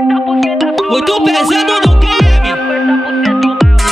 Muito pesado no game.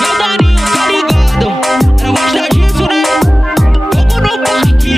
Meu Daninho, tá ligado? Ela gosta disso, né? Vamos no parque.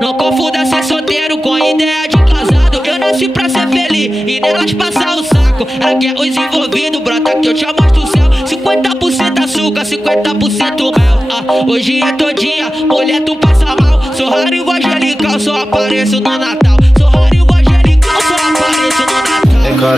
Não confunda ser solteiro com ideia de casado. Eu nasci pra ser feliz e nelas passar o saco. Ela quer os envolvidos, brota que eu te mostro o céu. 50% açúcar, 50% mel. Ah, hoje é todinha, mulher tu passa mal. Sou raro angelical, só apareço no Natal.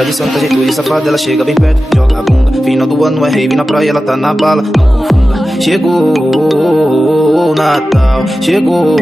Cara de santa, jeito de safada, ela chega bem perto, joga a bunda. Final do ano é rave na praia, ela tá na bala, não confunda. Chegou Natal, chegou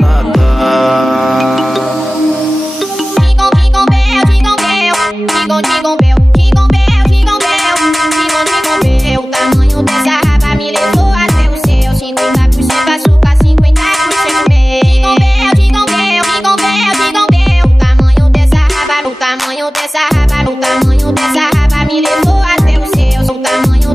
Natal.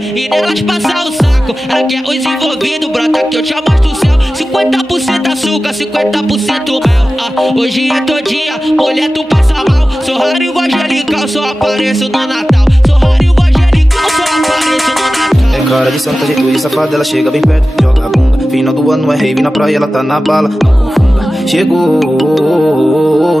E nelas passar o saco. Ela quer os envolvidos, brota que eu te mostro o céu. 50% açúcar, 50% mel. Ah, hoje é todinha, mulher tu passa mal. Sou raro igual angelical, só apareço no Natal. Sou raro igual angelical, só apareço no Natal. É cara de santa, jeito de safada, ela chega bem perto, joga a bunda. Final do ano é rave na praia, ela tá na bala, não confunda. Chegou o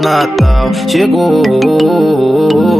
Natal, chegou.